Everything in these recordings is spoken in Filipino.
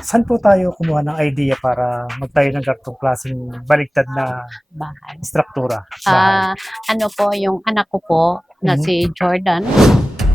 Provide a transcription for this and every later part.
Saan po tayo kumuha ng idea para magtayo ng ganitong klaseng baligtad na bahay. struktura? Bahay. Ah, ano po, yung anak ko po, na Mhm. si Jordan,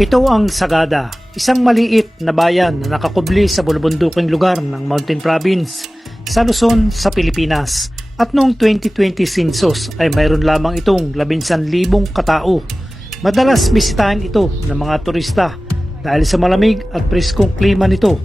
Ito ang Sagada, isang maliit na bayan na nakakubli sa bulubunduking lugar ng Mountain Province sa Luzon sa Pilipinas. At noong 2020 census ay mayroon lamang itong 11,000 katao. Madalas bisitahan ito ng mga turista dahil sa malamig at preskong klima nito,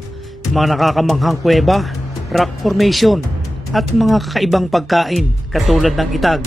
mga nakakamanghang kuweba, rock formation at mga kakaibang pagkain katulad ng itag,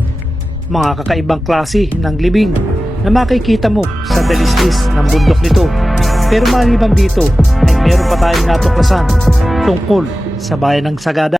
mga kakaibang klase ng libing na makikita mo sa dalisdis ng bundok nito. Pero maliban dito ay meron pa tayong natuklasan tungkol sa bayan ng Sagada.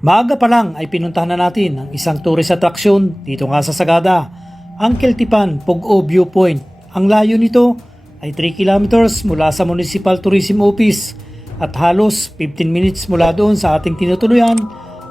Maaga pa lang ay pinuntahan na natin ang isang tourist attraction dito nga sa Sagada, ang Keltipan Pugo Viewpoint. Ang layo nito ay 3 kilometers mula sa Municipal Tourism Office at halos 15 minutes mula doon sa ating tinutuluyan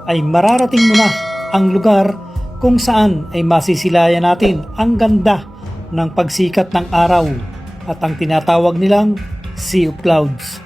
ay mararating mo na ang lugar kung saan ay masisilayan natin ang ganda ng pagsikat ng araw at ang tinatawag nilang Sea of Clouds.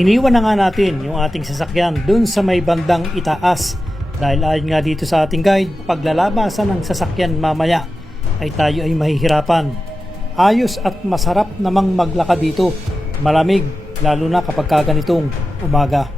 Iniwan na nga natin yung ating sasakyan dun sa may bandang itaas dahil ayon nga dito sa ating guide, paglalabasan ng sasakyan mamaya ay tayo ay mahihirapan. Ayos at masarap namang maglakad dito. Malamig, lalo na kapag kaganitong umaga.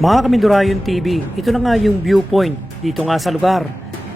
Mga Kamindurayon TV, ito na nga yung viewpoint dito nga sa lugar.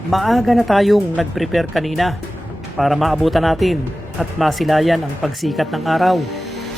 Maaga na tayong nag-prepare kanina para maabutan natin at masilayan ang pagsikat ng araw.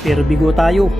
Pero bigo tayo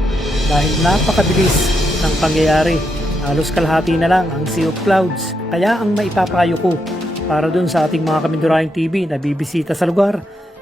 dahil napakabilis ng pangyayari. Halos kalahati na lang ang Sea of Clouds. Kaya ang maipapayo ko para dun sa ating mga Kamindurayong TV na bibisita sa lugar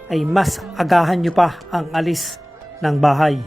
ay mas agahan nyo pa ang alis ng bahay.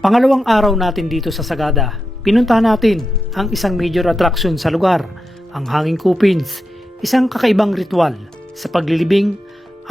Pangalawang araw natin dito sa Sagada, pinuntahan natin ang isang major attraction sa lugar, ang Hanging Kupins, isang kakaibang ritual. Sa paglilibing,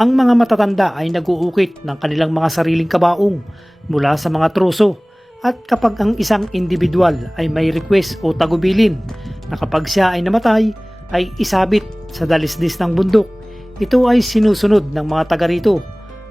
ang mga matatanda ay naguukit ng kanilang mga sariling kabaong mula sa mga truso at kapag ang isang individual ay may request o tagubilin na kapag siya ay namatay ay isabit sa dalisdis ng bundok. Ito ay sinusunod ng mga taga rito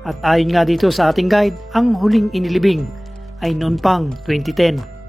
at ayon nga dito sa ating guide, ang huling inilibing ay noon pang 2010.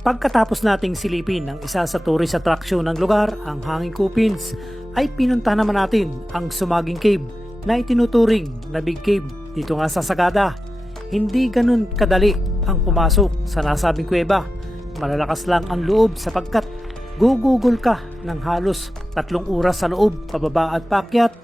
Pagkatapos nating silipin ang isa sa tourist attraction ng lugar, ang Hanging Kupins, ay pinunta naman natin ang Sumaging Cave na itinuturing na Big Cave dito nga sa Sagada. Hindi ganun kadali ang pumasok sa nasabing kuweba. Malalakas lang ang loob sapagkat gugugol ka ng halos tatlong oras sa loob, pababa at paakyat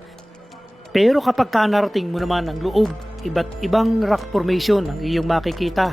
pero kapag ka narating mo naman ang loob, iba't ibang rock formation ang iyong makikita.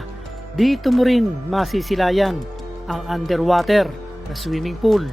Dito mo rin masisilayan ang underwater na swimming pool.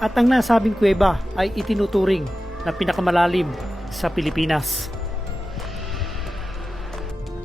At ang nasabing kuweba ay itinuturing na pinakamalalim sa Pilipinas.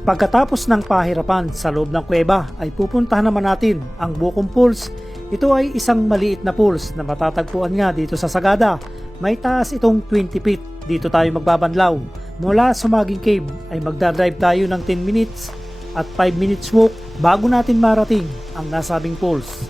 Pagkatapos ng pahirapan sa loob ng kuweba ay pupuntahan naman natin ang Bukong Pools. Ito ay isang maliit na pools na matatagpuan nga dito sa Sagada. May taas itong 20 feet. Dito tayo magbabanlaw. Mula sa Maging Cave ay magdadrive tayo ng 10 minutes at 5 minutes walk bago natin marating ang nasabing pools.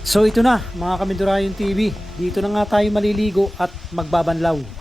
So ito na mga Kamindurayon TV. Dito na nga tayo maliligo at magbabanlaw.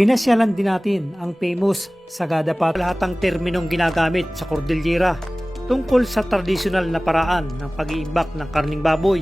Pinasyalan din natin ang famous Sagada pa lahat ang terminong ginagamit sa Cordillera tungkol sa tradisyonal na paraan ng pag-iimbak ng karning baboy.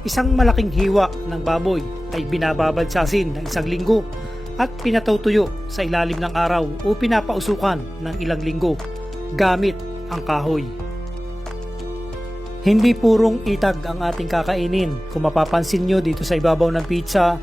Isang malaking hiwa ng baboy ay binababad sa asin ng isang linggo at pinatutuyo sa ilalim ng araw o pinapausukan ng ilang linggo gamit ang kahoy. Hindi purong itag ang ating kakainin. Kung mapapansin nyo dito sa ibabaw ng pizza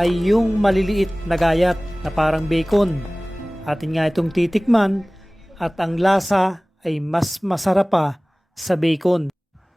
ay yung maliliit na gayat na parang bacon. Atin nga itong titikman at ang lasa ay mas masarap pa sa bacon.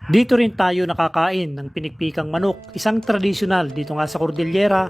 Dito rin tayo nakakain ng pinikpikang manok, isang tradisyonal dito nga sa Cordillera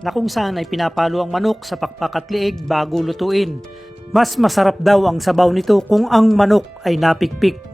na kung saan ay pinapalo ang manok sa pakpak at liig bago lutuin. Mas masarap daw ang sabaw nito kung ang manok ay napikpik.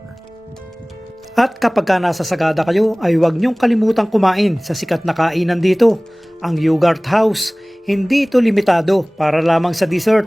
At kapag ka nasa Sagada kayo ay huwag niyong kalimutang kumain sa sikat na kainan dito, ang Yogurt House. Hindi ito limitado para lamang sa dessert.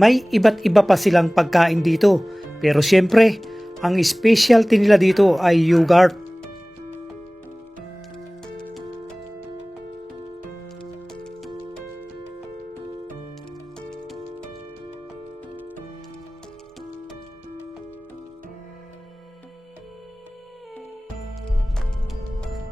May iba't iba pa silang pagkain dito. Pero syempre, ang specialty nila dito ay yogurt.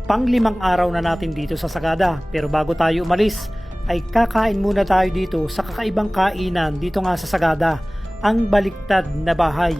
Panglimang araw na natin dito sa Sagada pero bago tayo umalis ay kakain muna tayo dito sa kakaibang kainan dito nga sa Sagada, ang baliktad na bahay.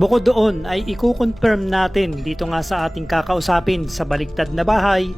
Bukod doon ay iko-confirm natin dito nga sa ating kakausapin sa baliktad na bahay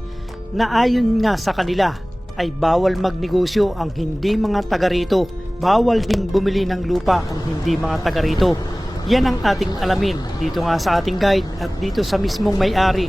na ayon nga sa kanila ay bawal magnegosyo ang hindi mga taga rito. Bawal ding bumili ng lupa ang hindi mga taga rito. Yan ang ating alamin dito nga sa ating guide at dito sa mismong may-ari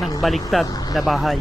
ng baliktad na bahay.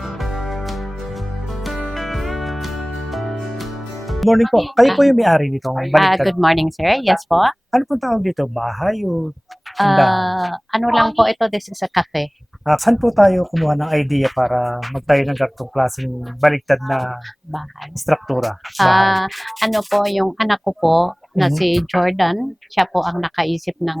Morning po. Kayo po yung may-ari nitong Ah, baliktad. good morning, sir. Yes po. Ano pong tawag dito? Bahay o tindahan? Ah, ano lang po ito, this is a cafe. Ah, saan po tayo kumuha ng idea para magtayo ng ganitong klaseng baliktad na Bahay. struktura? Bahay. Ah, ano po, yung anak ko po, na Mhm. si Jordan, siya po ang nakaisip ng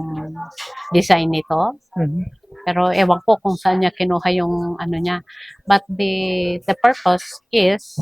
design nito. Mhm. Pero ewan ko kung saan niya kinuha yung ano niya. But the the purpose is,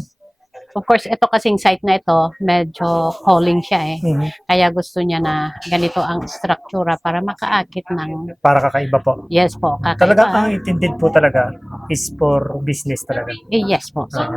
of course, ito kasing site na ito, medyo calling siya eh. Mhm. Kaya gusto niya na ganito ang struktura para makaakit ng, Para kakaiba po. yes po, Talaga kakaiba. ang intended po talaga is for business talaga. Eh, yes po. Ah,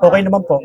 okay naman po.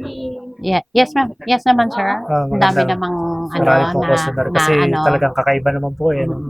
Yeah, yes ma'am. Yes naman sir. Ah, Ang dami maganda. namang ano Marami po na, customer na kasi ano. talagang kakaiba naman po eh. no?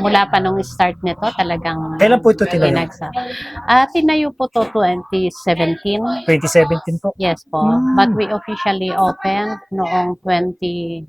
Mula pa nung start nito talagang Kailan po ito tinayo? pinagsa. Ah, tinayo po to 2017. 2017 po. Yes po. Hmm. But we officially opened noong 2019.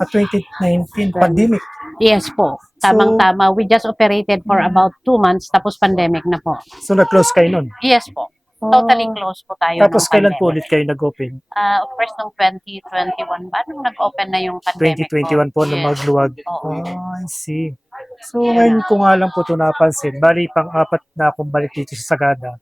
At 2019, pandemic. Yes po. Tamang-tama. We just operated for about two months tapos pandemic na po. So nag-close kayo nun. Yes po. Totally closed po tayo. Tapos nung kailan po ulit kayo nag-open? Ah, of course, noong 2021 ba? Nung nag-open na yung pandemic 2021 po na Yes. magluwag. Oo. Oh, I see. So ngayon ko nga lang po ito napansin. Bali, pang-apat na akong balik dito sa Sagada.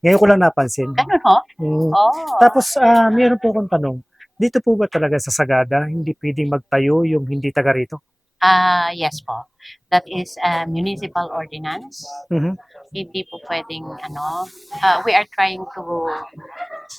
Ngayon ko lang napansin. Ganun ho? Mm. Oh. Tapos, ah, meron po akong tanong. Dito po ba talaga sa Sagada, hindi pwedeng magtayo yung hindi taga rito? Ah, yes po. That is a municipal ordinance. Mhm. Hindi po pwedeng ano, ah, we are trying to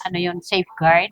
ano yun, safeguard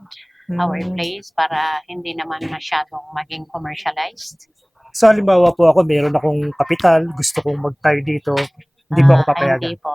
our Mm. place para hindi naman masyadong maging commercialized. So, halimbawa po ako, meron akong kapital, gusto kong magtayo dito, hindi po ako Ah, papayagan. Hindi po.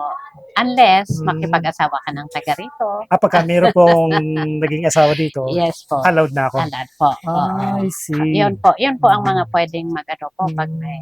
Unless Mm. makipag-asawa ka ng taga rito. Ah, pagka meron pong naging asawa dito, Yes po. allowed na ako. Allowed po. Oo. Ah, I see. Yun po, yun po ang mga pwedeng mag-ano po pag Mm. may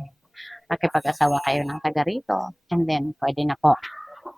makipag-asawa kayo ng taga rito. And then, pwede na po.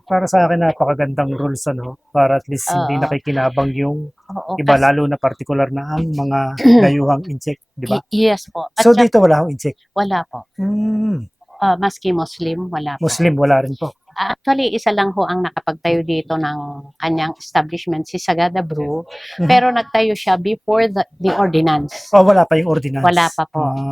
Para sa akin, napakagandang rules, ano, para at least hindi Oo. nakikinabang yung Oo, iba, kasi- lalo na particular na ang mga dayuhang incheck, di ba? Y- yes po. At So, saka- dito wala akong incheck. wala po. Hmm, Ah, maski Muslim, wala po. Muslim, wala rin po. Actually, isa lang ho ang nakapagtayo dito ng kanyang establishment, si Sagada Brew. Mhm. Pero nagtayo siya before the, the ordinance. Oh, wala pa yung ordinance. Wala pa po. Oo,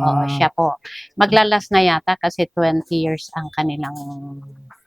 Ah, siya po. Maglalas na yata kasi 20 years ang kanilang,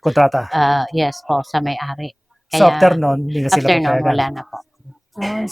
Kontrata. ah, yes po, sa may-ari. so, after nun, hindi na sila after nun, wala na po. Ah.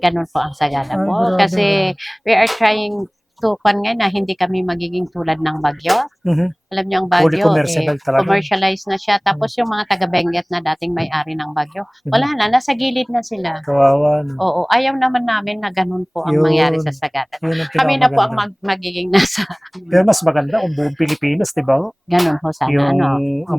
Ganun po ang Sagada po. Kasi we are trying to, kwan nga na hindi kami magiging tulad ng bagyo. Mhm. Alam niyo ang Fully Baguio, commercial eh, talaga. commercialized na siya. Tapos yung mga taga Benguet na dating may-ari ng Baguio, wala na, nasa gilid na sila. Kawawa. No? Oo, ayaw naman namin na ganun po ang Yun. mangyari sa Sagada. Kami na po ang mag- magiging nasa Pero mas maganda kung buong Pilipinas, di ba? ganun po sana. yung ano. ang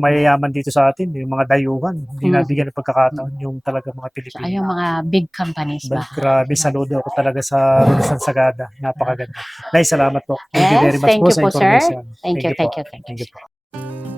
mayayaman dito sa atin, yung mga dayuhan, hindi Mm. nabigyan ng pagkakataon yung talaga mga Pilipino. yung mga big companies ba? Grabe, saludo ako talaga sa Luzon Sagada. Napakaganda. Nay, salamat po. Thank you Yes, very much thank po you sa po, sir. information. Thank you, thank you, thank you. Thank you po.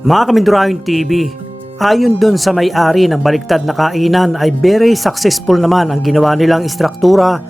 Mga Kamindurayon TV, ayon dun sa may-ari ng baliktad na kainan ay very successful naman ang ginawa nilang istruktura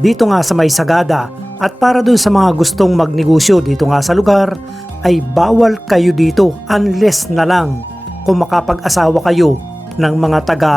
dito nga sa may Sagada at para dun sa mga gustong magnegosyo dito nga sa lugar ay bawal kayo dito unless na lang kung makapag-asawa kayo ng mga taga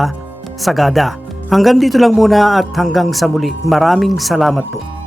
Sagada. Hanggang dito lang muna at hanggang sa muli. Maraming salamat po.